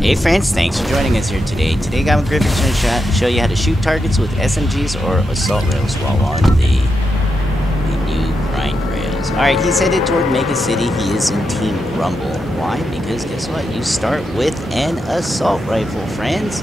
Hey friends, thanks for joining us here today. Today Griffin's going to show you how to shoot targets with SMGs or assault rails while on the, the new grind rails. Alright, he's headed toward Mega City. He is in Team Rumble. Why? Because guess what? You start with an assault rifle, friends.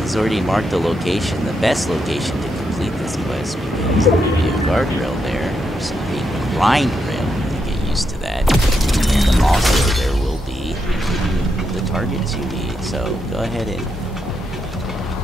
He's already marked the location, the best location to complete this quest because there may be a guardrail there. There's a grind targets you need. So go ahead and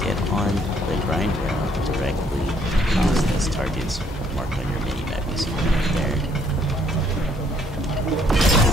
get on the grind rail directly across those targets marked on your mini map. You see right there.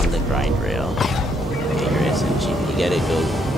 On the grind rail. Get your SMG. You gotta go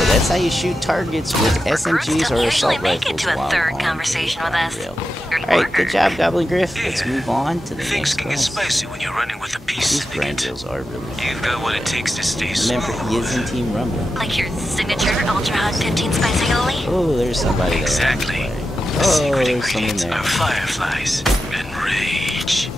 So that's how you shoot targets with SMGs or usually assault make it rifles to a while third on conversation with us. grind rail. Great Alright, good job, Goblin Griff. Let's move on to the Things next can get spicy when you're running with a peace These grind syndicate. rails are really fun. You've got what it takes to stay Remember, he is in. Team Rumble. Like your signature Ultra Hot 15 Spicy aioli? Oh, there's somebody there. Exactly. The Oh, secret there's someone ingredients there. are fireflies and rage.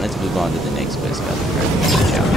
Let's move on to the next quest, Goblin Griff. Ciao.